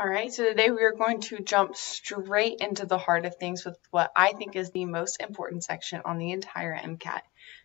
All right, so today we are going to jump straight into the heart of things with what I think is the most important section on the entire MCAT,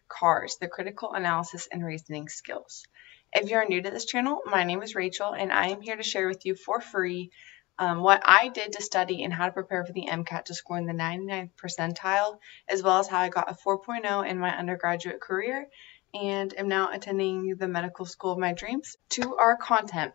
CARS, the critical analysis and reasoning skills. If you are new to this channel, my name is Rachel and I am here to share with you for free um, what I did to study and how to prepare for the MCAT to score in the 99th percentile, as well as how I got a 4.0 in my undergraduate career and am now attending the medical school of my dreams. To our content.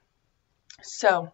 So,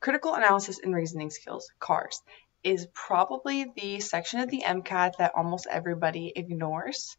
Critical Analysis and Reasoning Skills, CARS, is probably the section of the MCAT that almost everybody ignores.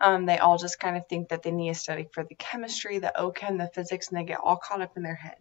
Um, they all just kind of think that they need to study for the chemistry, the OChem, the physics, and they get all caught up in their head.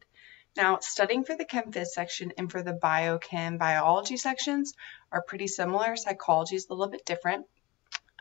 Now, studying for the Chem Phys section and for the Biochem biology sections are pretty similar. Psychology is a little bit different.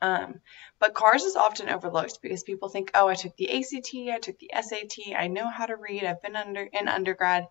Um, but CARS is often overlooked because people think, oh, I took the ACT, I took the SAT, I know how to read, I've been under in undergrad,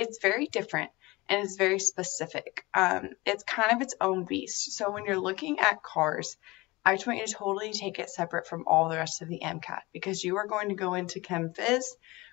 it's very different and it's very specific. Um, it's kind of its own beast. So when you're looking at CARS, I just want you to totally take it separate from all the rest of the MCAT because you are going to go into Chem Phys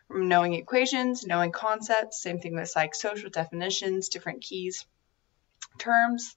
from knowing equations, knowing concepts, same thing with psych social definitions, different keys, terms.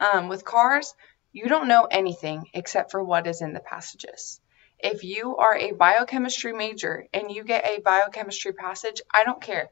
Um, with CARS, you don't know anything except for what is in the passages. If you are a biochemistry major and you get a biochemistry passage, I don't care.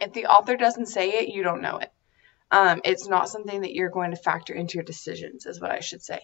If the author doesn't say it, you don't know it. Um, it's not something that you're going to factor into your decisions, is what I should say.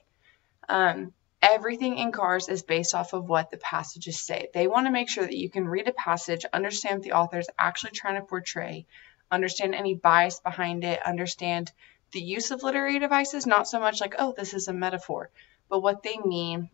Um, everything in CARS is based off of what the passages say. They want to make sure that you can read a passage, understand what the author is actually trying to portray, understand any bias behind it, understand the use of literary devices, not so much like, oh, this is a metaphor, but what they mean,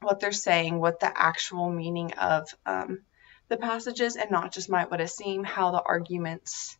what they're saying, what the actual meaning of um, the passages and not just might what it seem, how the arguments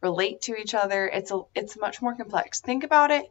relate to each other. It's a, it's much more complex. Think about it.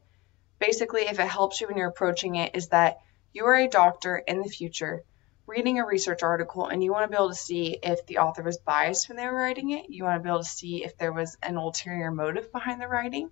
Basically, if it helps you when you're approaching it, is that you are a doctor in the future reading a research article and you want to be able to see if the author was biased when they were writing it. You want to be able to see if there was an ulterior motive behind the writing.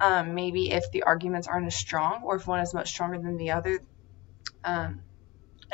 Um, maybe if the arguments aren't as strong or if one is much stronger than the other, um,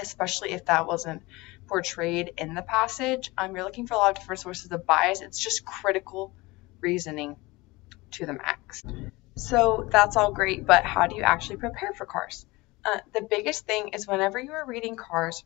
especially if that wasn't portrayed in the passage. Um, you're looking for a lot of different sources of bias. It's just critical reasoning to the max. So that's all great, but how do you actually prepare for CARS? Uh, the biggest thing is whenever you are reading CARS,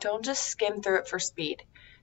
don't just skim through it for speed.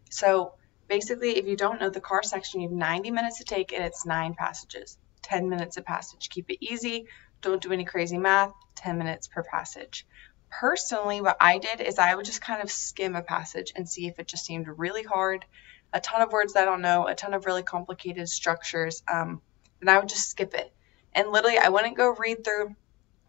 So basically, if you don't know the CARS section, you have 90 minutes to take and it's nine passages, 10 minutes a passage. Keep it easy. Don't do any crazy math, 10 minutes per passage. Personally, what I did is I would just kind of skim a passage and see if it just seemed really hard, a ton of words I don't know, a ton of really complicated structures, um, then I would just skip it. And literally, I wouldn't go read through.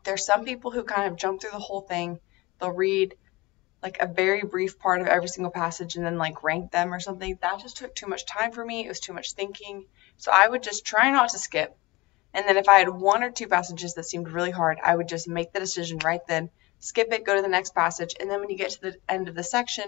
There's some people who kind of jump through the whole thing. They'll read like a very brief part of every single passage and then like rank them or something. That just took too much time for me. It was too much thinking. So I would just try not to skip. And then if I had one or two passages that seemed really hard, I would just make the decision right then skip it, go to the next passage, and then when you get to the end of the section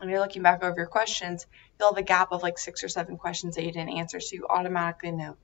and you're looking back over your questions, you'll have a gap of like six or seven questions that you didn't answer. So you automatically know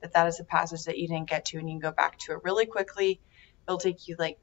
that that is a passage that you didn't get to and you can go back to it really quickly. It'll take you like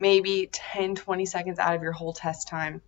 maybe 10, 20 seconds out of your whole test time.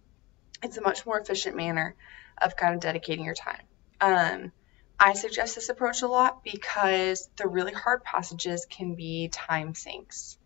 It's a much more efficient manner of kind of dedicating your time. Um, I suggest this approach a lot because the really hard passages can be time sinks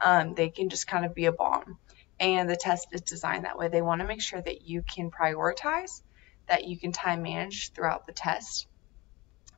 um, they can just kind of be a bomb. And the test is designed that way. They want to make sure that you can prioritize, that you can time manage throughout the test.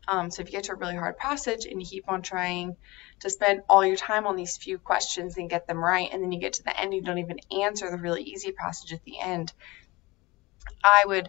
Um, so if you get to a really hard passage and you keep on trying to spend all your time on these few questions and get them right, and then you get to the end, you don't even answer the really easy passage at the end, I would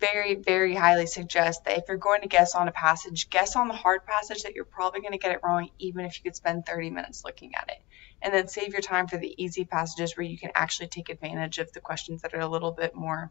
very, very highly suggest that if you're going to guess on a passage, guess on the hard passage that you're probably going to get it wrong, even if you could spend 30 minutes looking at it and then save your time for the easy passages where you can actually take advantage of the questions that are a little bit more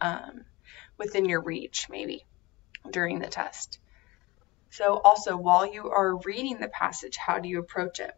um, within your reach, maybe during the test. So, also, while you are reading the passage, how do you approach it?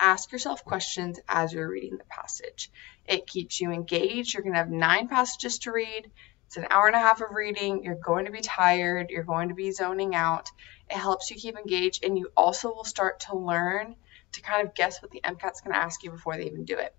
Ask yourself questions as you're reading the passage. It keeps you engaged. You're going to have nine passages to read. It's an hour and a half of reading. You're going to be tired. You're going to be zoning out. It helps you keep engaged, and you also will start to learn to kind of guess what the MCAT's going to ask you before they even do it.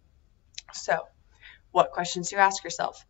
So, what questions do you ask yourself?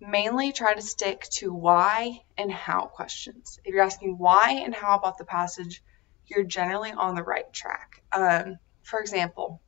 mainly try to stick to why and how questions. If you're asking why and how about the passage, you're generally on the right track. Um, for example,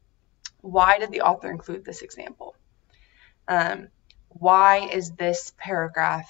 why did the author include this example? Um, why is this paragraph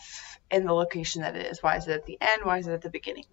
in the location that it is? Why is it at the end? Why is it at the beginning?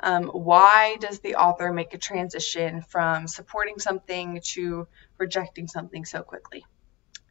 Um, why does the author make a transition from supporting something to rejecting something so quickly?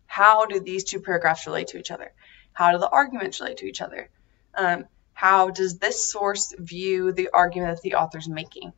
How do these two paragraphs relate to each other? How do the arguments relate to each other? Um, how does this source view the argument that the author's making?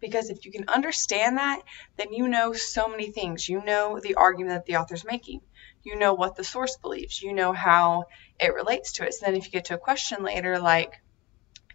Because if you can understand that, then you know so many things. You know the argument that the author's making. You know what the source believes. You know how it relates to it. So then if you get to a question later, like,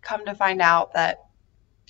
come to find out that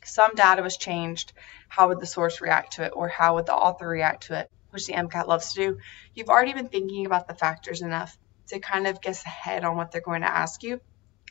some data was changed, how would the source react to it? Or how would the author react to it? Which the MCAT loves to do. You've already been thinking about the factors enough to kind of guess ahead on what they're going to ask you.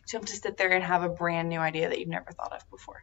To have to sit there and have a brand new idea that you've never thought of before.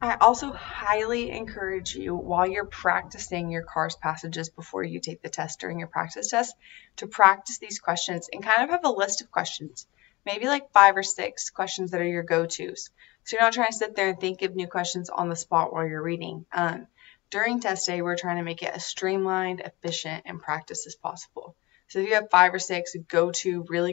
I also highly encourage you while you're practicing your CARS passages before you take the test during your practice test to practice these questions and kind of have a list of questions, maybe like five or six questions that are your go tos. So you're not trying to sit there and think of new questions on the spot while you're reading. Um, during test day, we're trying to make it as streamlined, efficient, and practice as possible. So if you have five or six go to really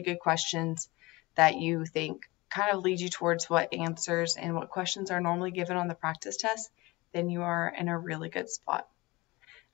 good questions that you think kind of lead you towards what answers and what questions are normally given on the practice test, then you are in a really good spot.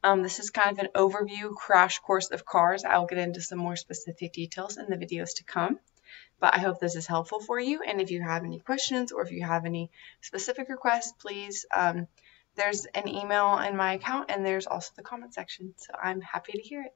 Um, this is kind of an overview crash course of CARS. I'll get into some more specific details in the videos to come. But I hope this is helpful for you. And if you have any questions or if you have any specific requests, please, um, there's an email in my account and there's also the comment section. So I'm happy to hear it.